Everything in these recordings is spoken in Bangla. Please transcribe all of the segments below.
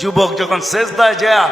যুবক যখন শেষদায় যায়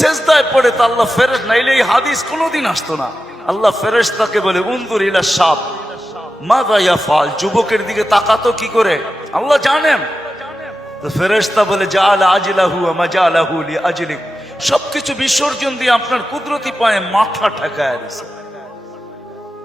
শেষদায় পড়ে তো আল্লাহ ফেরেস নাইলে এই হাদিস কোনোদিন আসতো না। আল্লাহ ফেরেস তাকে বলে উন্দুর ইলা সাপ মা দাইয়া ফাল যুবকের দিকে তাকাতো কি করে? আল্লাহ জানেন। তো ফেরেস্তা বলে যা আলা আজিলাহু মজা আলাহু লি আজলিক সবকিছু বিসর্জন দিয়ে আপনার কুদরতি পায়ে মাথা ঠেকায় দিছে।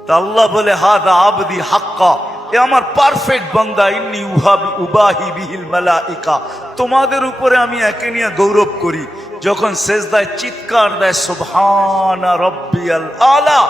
তা আল্লাহ বলে হাদা আবদি হাক্কা। এ আমার পারফেক্ট বান্দা, ইন্নি উহাবি, উবাহি বিহিল মালা মালাইকা। তোমাদের উপরে আমি একে নিয়ে গৌরব করি। যখন সেজদায় চিৎকার দেয়, সুবহানা রব্বিয়াল আলা।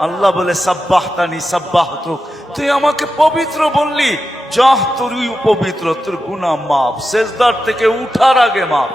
আল্লাহ বলে, সাব্বাহতানি, সাব্বাহতুক। তুই আমাকে পবিত্র বললি, যাহ তুই পবিত্র, তোর গুনাহ মাপ সেজদার থেকে উঠার আগে মাপ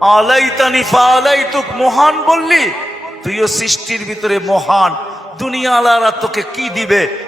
আলাইতানি ফালাইতুক, মহান বললি। তুইও সৃষ্টির ভিতরে মহান। দুনিয়া আলারা তোকে কি দিবে?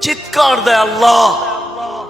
চিৎকার দেয় আল্লাহ।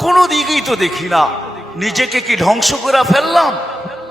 কোনো দিকেই তো দেখি না। নিজেকে কি ধ্বংস করে ফেললাম?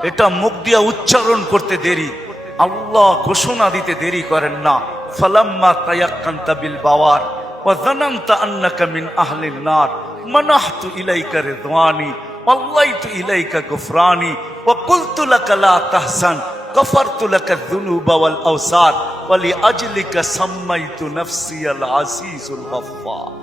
এটা মুখ দিয়া উচ্চারণ করতে দেরি। আল্লাহ ঘোষণা দিতে দেরি করেন না। ফালাম্মা তায়াক্কান্তা বিল বাওয়ার ওয়া জানান্তা আন্নাকা মিন আহলিন নার। মানাহতু ইলাইকা রিদওয়ানি। ওয়াল্লাইতু ইলাইকা গুফরানি। ও কুলতুলা লাকা লা তাহসান। গফারতু লাকা যুনুবা ওয়াল আওসার। ওয়া লিআজলিকা সাম্মাইতু নাফসিয়াল আজিজুল গফফার।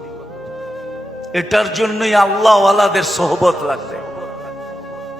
এটার জন্যই আল্লাহওয়ালাদের সোহবত লাগবে।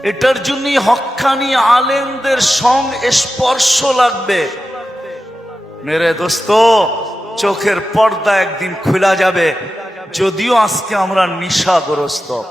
এটার জন্যই হক্কানি আলেমদের সং স্পর্শ লাগবে। মেরে দোস্ত, চোখের পর্দা একদিন খোলা যাবে। যদিও আজকে আমরা নিশাগ্রস্ত।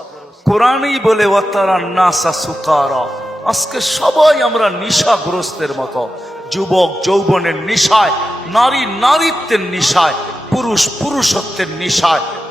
কোরআনই বলে, ওয়াতারা নাসা সুকারা। আজকে সবাই আমরা নিশাগ্রস্তের মতো। যুবক যৌবনের নিশায়, নারী নারীত্বের নিশায়, পুরুষ পুরুষত্বের নিশায়।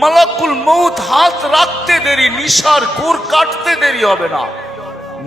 মালাকুল মৌত হাত রাখতে দেরি, নিশার ঘোর কাটতে দেরি হবে না।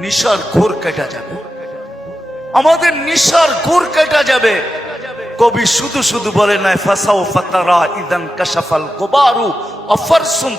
নিশার ঘোর কেটা যাবে। আমাদের নিশার ঘোর কেটা যাবে। কবি শুধু শুধু বলে নাই ফাসাও ফাতারা ইদান কাশাফাল গোবারু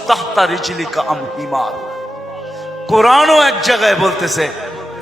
তাহতা রিজলিকা আম হিমার কোরআনও এক জায়গায় বলতেছে,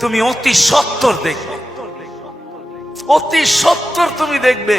তুমি অতি সত্তর দেখবে। অতি সত্তর তুমি দেখবে।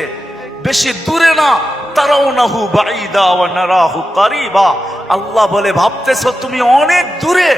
বেশি দূরে না তারাও নাহু বাইদা ও নারাহু কারিবা। আল্লাহ বলে, ভাবতেছো তুমি অনেক দূরে?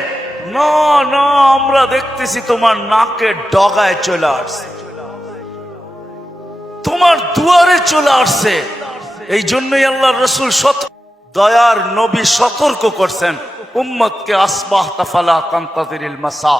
না না, আমরা দেখতেছি তোমার নাকের ডগায় চলে আসছে। তোমার দুয়ারে চলে আসছে। এই জন্যই আল্লাহ রসুল সত দয়ার নবী সতর্ক করছেন, উম্মতকে আসবাহ তাফালা কান্তাদিল মাসা।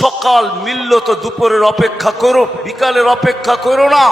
সকাল মিলল তো দুপুরের অপেক্ষা করো, বিকালের অপেক্ষা করো না।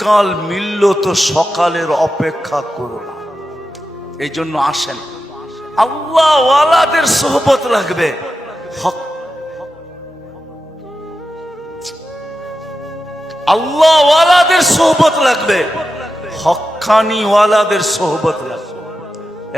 বিকাল মিলল তো সকালের অপেক্ষা করো এই জন্য আসেন। আল্লাহ ওয়ালাদের সোহবত লাগবে। হক। আল্লাহ ওয়ালাদের সোহবত লাগবে। হকানি ওয়ালাদের সোহবত লাগবে।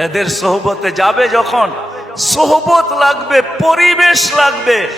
এদের সোহবতে যাবে যখন, সোহবত লাগবে, পরিবেশ লাগবে।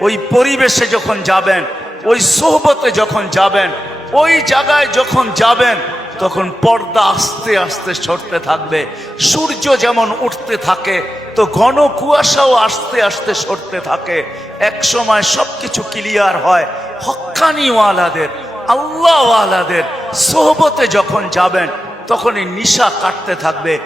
ওই পরিবেশে যখন যাবেন, ওই সোহবতে যখন যাবেন ওই জায়গায় যখন যাবেন, তখন পর্দা আস্তে আস্তে সরতে থাকবে, সূর্য যেমন উঠতে থাকে, তো ঘন কুয়াশাও আস্তে আস্তে সরতে থাকে। এক সময় সবকিছু ক্লিয়ার হয়, হক্কানিওয়ালাদের, আল্লাহওয়ালাদের, সোহবতে যখন যাবেন তখন এই নিশা কাটতে থাকবে,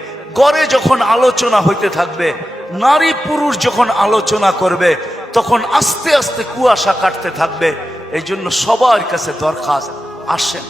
গড়ে যখন আলোচনা হইতে থাকবে, নারী পুরুষ যখন আলোচনা করবে, তখন আস্তে আস্তে কুয়াশা কাটতে থাকবে। এই জন্য সবার কাছে দরখাস্ত। আসেন।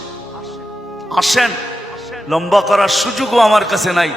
আসেন। লম্বা করার সুযোগও আমার কাছে নাই।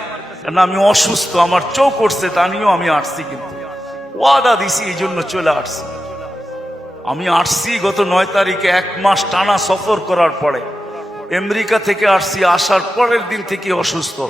কারণ আমি অসুস্থ, আমার চোখ উঠছে, তা নিয়েও আমি আসছি কিন্তু। ওয়াদা দিছি, এই জন্য চলে আসছি। আমি আসছি গত নয় তারিখে, এক মাস টানা সফর করার পরে। আমেরিকা থেকে আসছি, আসার পরের দিন থেকে অসুস্থ।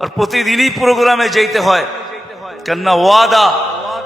আর প্রতিদিনই প্রোগ্রামে যেতে হয়। কেননা ওয়াদা,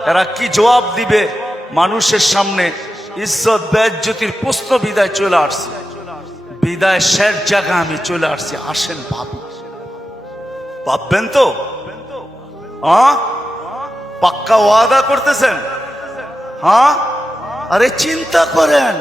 এরা কি জবাব দিবে মানুষের সামনে? ইজ্জত ব্যাজ্যোতির প্রশ্ন বিদায় চলে আসছে। বিদায় শেষ জায়গা আমি চলে আসছি। আসেন ভাবি। ভাববেন তো? পাক্কা ওয়াদা করতেছেন? হ্যাঁ আরে চিন্তা করেন।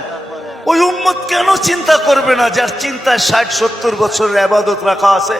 ওই উম্মত কেন চিন্তা করবে না যার চিন্তায় ষাট, সত্তর বছরের আবাদত রাখা আছে?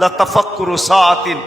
লাতাফাক্কুরু সাআতিন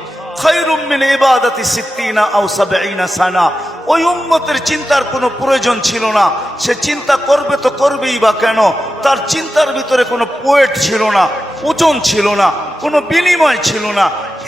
খায়রুম মিন ইবাদাতি সিত্তিনা আও সাবঈনা সানা। ওই উম্মতের চিন্তার কোনো প্রয়োজন ছিল না। সে চিন্তা করবে তো করবেই বা কেন? তার চিন্তার ভিতরে কোনো পোয়েট ছিল না ওজন ছিল না, কোনো বিনিময় ছিল না।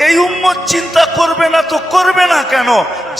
এই উম্মত চিন্তা করবে না তো করবে না কেন?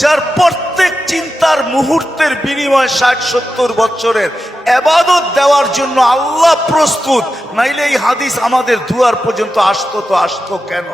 যার প্রত্যেক চিন্তার মুহূর্তের বিনিময় ষাট, সত্তর বছরের এবাদত দেওয়ার জন্য আল্লাহ প্রস্তুত, নাইলে এই হাদিস আমাদের দুয়ার পর্যন্ত আসতো তো আসতো কেন?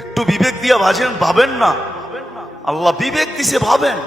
একটু বিবেক দিয়া ভাজেন, ভাবেন না। আল্লাহ বিবেক দিছে, ভাবেন।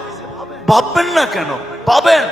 ভাববেন না কেন? ভাবেন।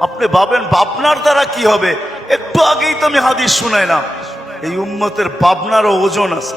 আপনি ভাবেন ভাবনার দ্বারা কি হবে? একটু আগেই তো আমি হাদিস শুনাইলাম। এই উম্মতের ভাবনারও ওজন আছে।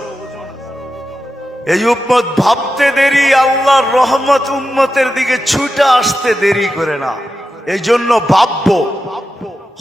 এই উম্মত ভাবতে দেরি, আল্লাহর রহমত উম্মতের দিকে ছুটে আসতে দেরি করে না। এই জন্য ভাববো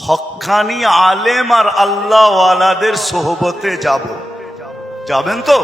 হক্কানি আলেম আর আল্লাহ ওয়ালাদের সোহবতে যাব। যাবেন তো?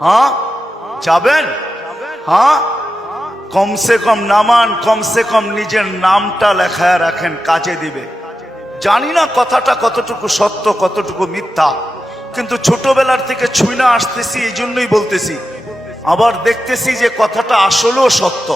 হ্যাঁ? যাবেন? হ্যাঁ? কমসে কম নামান, কমসে কম নিজের নামটা লেখায় রাখেন, কাজে দিবে। জানি না কথাটা কতটুকু সত্য, কতটুকু মিথ্যা, কিন্তু ছোটবেলার থেকে ছুঁইনা আসতেছি এই জন্যই বলতেছি। আবার দেখতেছি যে কথাটা আসলেও সত্য।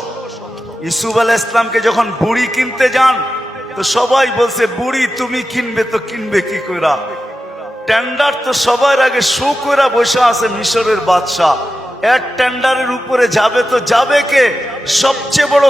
ইসুফ আলাহ ইসলামকে যখন বুড়ি কিনতে যান, তো সবাই বলছে, বুড়ি, তুমি কিনবে তো কিনবে কি কইরা? টেন্ডার তো সবার আগে শো করে বসে আছে মিশরের বাদশাহ। এর টেন্ডারের উপরে যাবে তো যাবে কে? সবচেয়ে বড়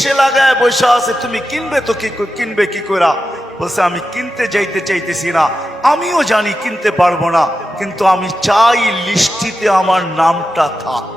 সে লাগায় বসে আছে, তুমি কিনবে তো কি কিনবে কি কইরা? বলছে, আমি কিনতে যাইতে চাইতেছি না, আমিও জানি কিনতে পারব না, কিন্তু আমি চাই লিস্টিতে আমার নামটা থাক।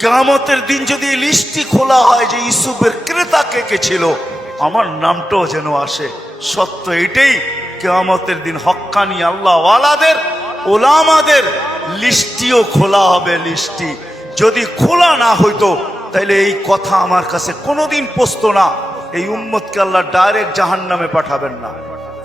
কেয়ামতের দিন যদি এই লিস্টটি খোলা হয় যে ইসুফের ক্রেতা কে কে ছিল, আমার নামটাও যেন আসে। সত্য এটাই, কেয়ামতের দিন হক্কানি আল্লাহ ওয়ালাদের ওলামাদের লিস্টিও খোলা হবে লিস্টি। যদি খোলা না হইতো তাহলে এই কথা আমার কাছে কোনোদিন পোস্ত না। এই উম্মতকে আল্লাহ ডাইরেক্ট জাহান নামে পাঠাবেন না।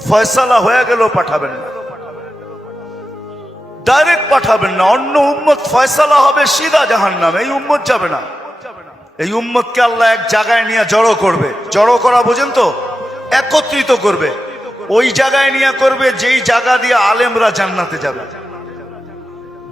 ফয়সালা হয়ে গেলেও পাঠাবেন না। ডাইরেক্ট পাঠাবেন না। অন্য উম্মত ফয়সালা হবে, সিধা জাহান নামে এই উম্মত যাবে না। এই উম্মতকে আল্লাহ এক জায়গায় নিয়ে জড়ো করবে। জড়ো করা বোঝেন তো? একত্রিত করবে। ওই জায়গায় নিয়ে করবে, যেই জায়গা দিয়ে আলেমরা জান্নাতে যাবে।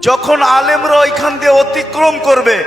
যখন আলেমরা ওইখান দিয়ে অতিক্রম করবে,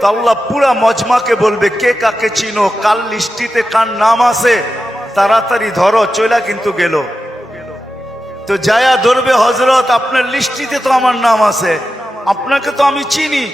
তো পুরা মজমাকে বলবে, কে কাকে চিনো? কাল লিস্টিতে কার নাম আছে? তাড়াতাড়ি ধরো, চইলা কিন্তু গেল। তো যায়া ধরবে হজরত আপনার লিস্টিতে তো আমার নাম আছে। আপনাকে তো আমি চিনি।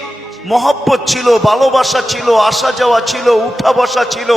মহব্বত ছিল, ভালোবাসা ছিল, আসা যাওয়া ছিল, উঠা বসা ছিল,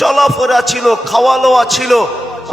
চলাফেরা ছিল, খাওয়া ছিল।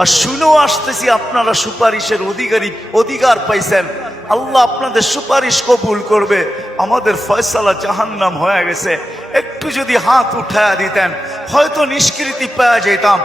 আর শুনেও আসতেছি আপনারা সুপারিশের অধিকারী, অধিকার পাইছেন। আল্লাহ আপনাদের সুপারিশ কবুল করবে। আমাদের ফয়সালা জাহান্নাম হয়ে গেছে। একটু যদি হাত উঠায়া দিতেন, হয়তো নিষ্কৃতি পাওয়া যেতাম।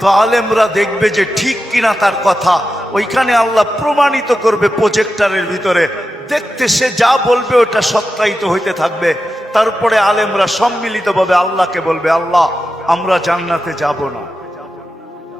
তো আলেমরা দেখবে যে ঠিক কিনা তার কথা। ওইখানে আল্লাহ প্রমাণিত করবে প্রজেক্টারের ভিতরে। দেখতে সে যা বলবে ওটা সত্যায়িত হইতে থাকবে। তারপরে আলেমরা সম্মিলিতভাবে আল্লাহকে বলবে, আল্লাহ, আমরা জান্নাতে যাব না।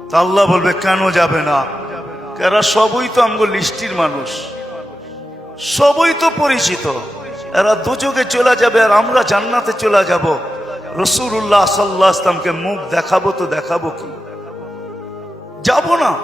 তা আল্লাহ বলবে, কেন যাবে না? এরা সবই তো আমগো লিস্টির মানুষ। সবই তো পরিচিত। এরা দুযোগে চলে যাবে আর আমরা জান্নাতে চলে যাব। রসুল্লাহ সাল্লাহ আসলামকে মুখ দেখাবো তো দেখাবো কি? যাব না।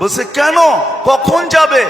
বলছে, কেন? কখন যাবে?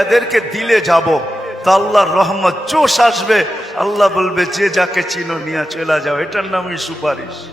এদেরকে দিলে যাব। তা আল্লাহর রহমত চোষ আসবে। আল্লাহ বলবে, যে যাকে চিনো নিয়ে চলে যাও। এটার নামই সুপারিশ।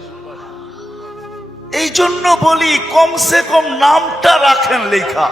এই জন্য বলি, কমসে কম নামটা রাখেন লেখা।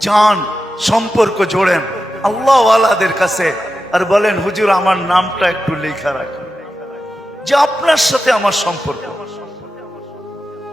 যান, সম্পর্ক জোড়েন। আল্লাহওয়ালাদের কাছে। আর বলেন, হুজুর, আমার নামটা একটু লেখা রাখেন। যে আপনার সাথে আমার সম্পর্ক।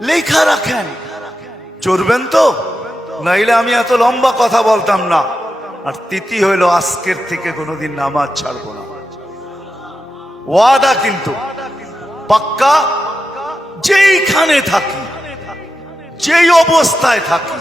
লেখা রাখেন। চড়বেন তো? নাইলে আমি এত লম্বা কথা বলতাম না। আর তিথি হইল আজকের থেকে কোনোদিন নামাজ ছাড়বো না। ওয়াদা কিন্তু। পাক্কা? যেইখানে থাকি, যেই অবস্থায় থাকি,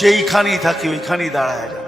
যেইখানেই থাকি, ওইখানেই দাঁড়ায়। যাই।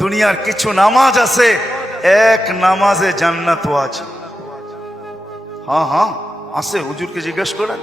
দুনিয়ার কিছু নামাজ আছে, এক নামাজে জান্নাত আছে। হ্যাঁ হ্যাঁ আছে, হুজুরকে জিজ্ঞেস করেন।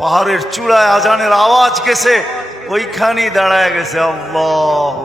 পাহাড়ের চূড়ায় আজানের আওয়াজ গেছে, ওইখানেই দাঁড়ায় গেছে, আল্লাহ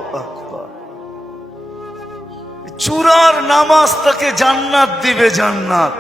চূড়ার নামাজ তাকে জান্নাত দিবে, জান্নাত।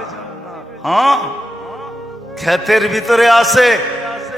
হ্যাঁ ক্ষেতের ভিতরে আছে,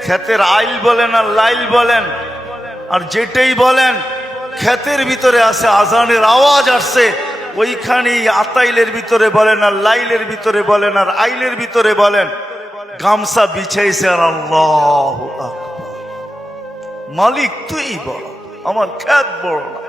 ক্ষেতের আইল বলেন আর লাইল বলেন, আর যেটাই বলেন ক্ষেতের ভিতরে আছে আজানের আওয়াজ আসছে। ওইখানেই আতাইলের ভিতরে বলেন আর লাইলের ভিতরে বলেন আর আইলের ভিতরে বলেন, গামছা বিছাইছে আর আল্লাহ মালিক তুই বড়, আমার খ্যাত বড় না।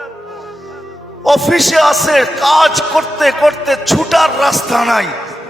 অফিসে আছে কাজ করতে করতে ছুটার রাস্তা নাই,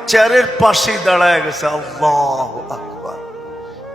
চেয়ারের পাশেই দাঁড়ায় গেছে আল্লাহ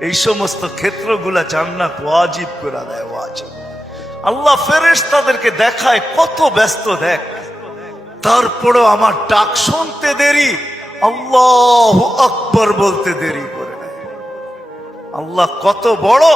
এই সমস্ত ক্ষেত্রগুলা জান্নাত ওয়াজিব করে দেয়, ওয়াজিব। আল্লাহ ফেরেশ তাদেরকে দেখায় কত ব্যস্ত, দেখ। তারপরেও আমার ডাক শুনতে দেরি, আল্লাহ আকবর বলতে দেরি করে আল্লাহ কত বড়।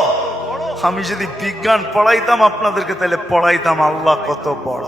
আমি যদি বিজ্ঞান পড়াইতাম আপনাদেরকে, তাহলে পড়াইতাম আল্লাহ কত বড়।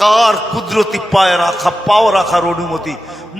কার কুদরতি পায়ে রাখা, পাও রাখার অনুমতি,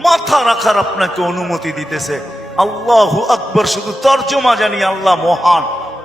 মাথা রাখার আপনাকে অনুমতি দিতেছে। আল্লাহ আকবর, শুধু তর্জমা জানি আল্লাহ মহান,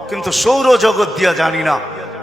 কিন্তু সৌরজগৎ দিয়া জানি না।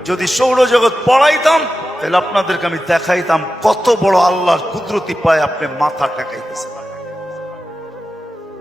যদি সৌরজগৎ পড়াইতাম, তাহলে আপনাদেরকে আমি দেখাইতাম কত বড় আল্লাহর কুদরতি পায়ে আপনি মাথা টেকাইতেছেন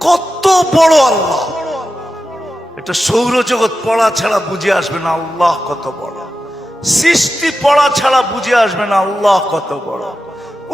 কত বড় আল্লাহ। এটা সৌরজগৎ পড়া ছাড়া বুঝে আসবে না আল্লাহ কত বড়। সৃষ্টি পড়া ছাড়া বুঝে আসবে না আল্লাহ কত বড়।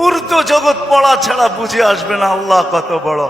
উর্দু জগৎ পড়া ছাড়া বুঝে আসবে না আল্লাহ কত বড়।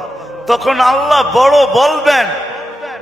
তখন আল্লাহ বড় বলবেন,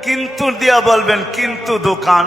কিন্তু দিয়া বলবেন, কিন্তু দোকান।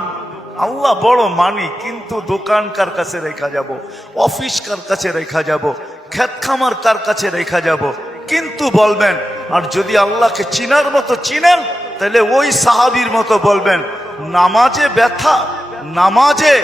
আল্লাহ বড় মানি, কিন্তু দোকান কার কাছে রেখা যাব? অফিস কার কাছে রেখা যাব? খেত খামার কার কাছে রেখা যাব? কিন্তু বলবেন, আর যদি আল্লাহকে চিনার মতো চিনেন, তাহলে ওই সাহাবির মতো বলবেন, নামাজে ব্যথা, নামাজে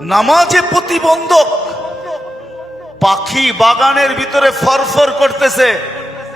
নামাজে প্রতিবন্ধক। পাখি বাগানের ভিতরে ফরফর করতেছে,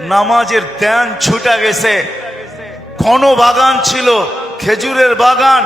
নামাজের ধ্যান ছুটা গেছে। ঘন বাগান ছিল, খেজুরের বাগান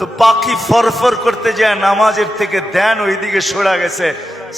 তো পাখি ফরফর করতে যায়, নামাজের থেকে ধ্যান ওইদিকে সরা গেছে।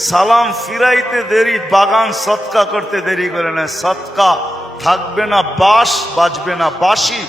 সালাম ফিরাইতে দেরি, বাগান সৎকা করতে দেরি করে না। সৎকা থাকবে না বাস বাজবে না বাসি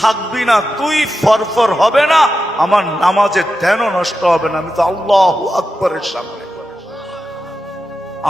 থাকবি না, তুই ফরফর হবে না, আমার নামাজের ধ্যানও নষ্ট হবে না। আমি তো আল্লাহ আকবরের সামনে।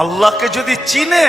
আল্লাহকে যদি চিনে,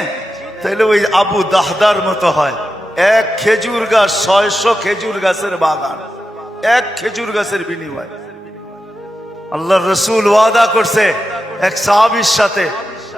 তাহলে ওই আবু দাহদার মতো হয়। এক খেজুর গাছ, ছয়শো খেজুর গাছের বাগান। এক খেজুর গাছের বিনিময়। আল্লাহ রসুল ওয়াদা করছে এক সাহাবির সাথে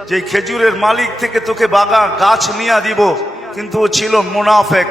যে খেজুরের মালিক থেকে তোকে বাগান, গাছ নিয়ে দিব, কিন্তু ও ছিল মুনাফেক।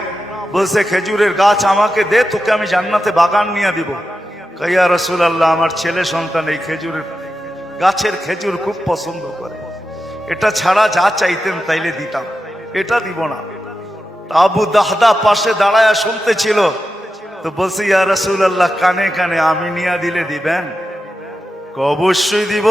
বলছে, খেজুরের গাছ আমাকে দে, তোকে আমি জান্নাতে বাগান নিয়ে দিব। কাইয়া রসুল আল্লাহ আমার ছেলে সন্তান এই খেজুরের গাছের খেজুর খুব পছন্দ করে। এটা ছাড়া যা চাইতেন তাইলে দিতাম। এটা দিব না। আবু দাহদা পাশে দাঁড়ায়া শুনতেছিল। তো বলছে, ইয়া রসুল আল্লাহ কানে কানে আমি নিয়া দিলে দিবেন? অবশ্যই দিব।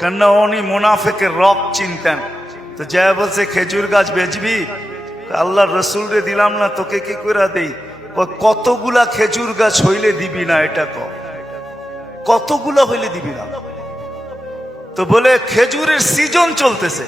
কেননা উনি মুনাফেকের রব চিনতেন। তো যা বলছে, খেজুর গাছ বেচবি? আল্লাহ রসুল রে দিলাম না, তোকে কি করে দেই? কতগুলা খেজুর গাছ হইলে দিবি না এটা ক? কতগুলা হইলে দিবি না? তো বলে, খেজুরের সিজন চলতেছে।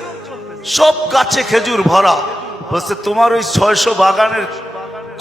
সব গাছে খেজুর ভরা। বলছে, তোমার ওই ছয়শো বাগানের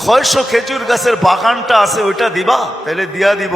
ছয়শো খেজুর গাছের বাগানটা আছে, ওইটা দিবা? তাহলে দিয়া দিব।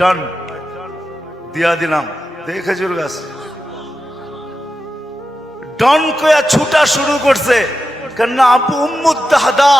ডান দিয়া দিলাম। দে খেজুর গাছ। ডন কয়া ছুটা শুরু করছে। কেননা আবু উম্মুদ্দাহদা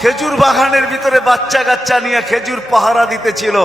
খেজুর বাগানের ভিতরে বাচ্চা কাচ্চা নিয়ে খেজুর পাহারা দিতেছিল।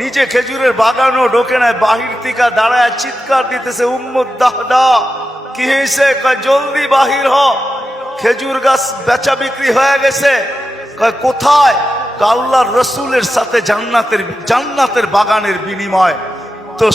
নিজে খেজুরের বাগানও ঢোকে নাই, বাহির থেকে দাঁড়ায় চিৎকার দিতেছে উম্মুদ্দাহদা কি হয়েছে কয়, জলদি বাহির হ। খেজুর গাছ বেচা বিক্রি হয়ে গেছে। কয় কোথায়? কয় আল্লাহর রসুলের সাথে জান্নাতের জান্নাতের বাগানের বিনিময়। তো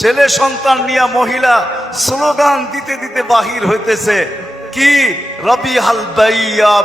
ছেলে সন্তান নিয়ে মহিলা স্লোগান দিতে দিতে বাহির হইতেছে। কি? রবি হাল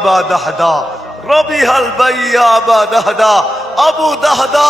বা দাহদা। রবি হাল বা দাহদা। আবু দাহদা,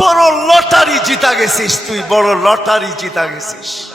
বড় লটারি জিতা গেছিস তুই, বড় লটারি জিতা গেছিস।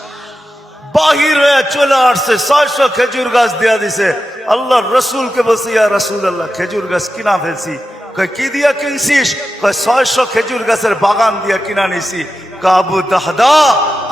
বাহির হয়ে চলে আসছে, ছয়শো খেজুর গাছ দিয়া দিছে। আল্লাহ রসুলকে বলছে, ইয়া রসুল আল্লাহ খেজুর গাছ কিনা ফেলছি। কয়, কি দিয়া কিনছিস? কয়, ছয়শো খেজুর গাছের বাগান দিয়া কিনা নিছি। কাবু দাহদা,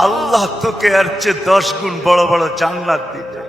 আল্লাহ তোকে আর চেয়ে দশ গুণ বড় বড় জান্নাত দিতে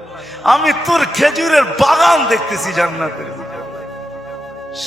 আমি তোর খেজুরের বাগান দেখতেছি জান্নাতের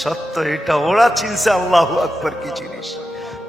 সত্য, এটা ওরা চিনছে, আল্লাহ আকবর, কি জিনিস?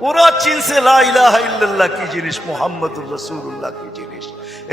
ওরা চিনছে, লা ইলাহা ইল্লাল্লাহ, কি জিনিস? মুহাম্মদুর রাসূলুল্লাহ, কি জিনিস?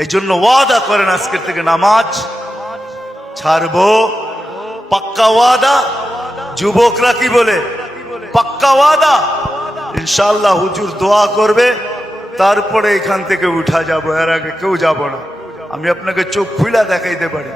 এই জন্য ওয়াদা করেন আজকের থেকে নামাজ। ছাড়বো? পাক্কা ওয়াদা? যুবকরা কি বলে? পাক্কা ওয়াদা? ইনশাআল্লাহ হুজুর দোয়া করবে, তারপরে এখান থেকে উঠা যাব। এর আগে কেউ যাব না। আমি আপনাকে চোখ খুলা দেখাইতে পারি।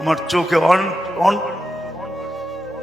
আমার চোখে অন অন,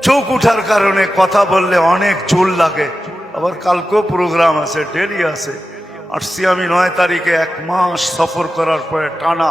চোখ উঠার কারণে কথা বললে অনেক জোর লাগে। আবার কালকেও প্রোগ্রাম আছে ডেলি আছে। আসছি আমি নয় তারিখে, এক মাস সফর করার পরে টানা।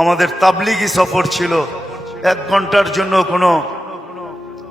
আমাদের তাবলিগি সফর ছিল। এক ঘণ্টার জন্য কোনো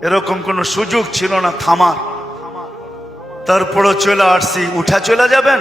এরকম কোনো সুযোগ ছিল না থামার। তারপরও চলে আসছি। উঠা চলে যাবেন?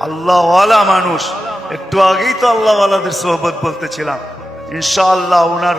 আল্লাহওয়ালা মানুষ। একটু আগেই তো আল্লাহওয়ালাদের সোহবত বলতেছিলাম। ইনশাআল্লাহ ওনার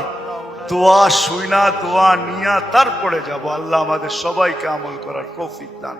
দোয়া শুইনা, দোয়া নিয়া তারপরে যাব। আল্লাহ আমাদের সবাইকে আমল করার কৌফিক দান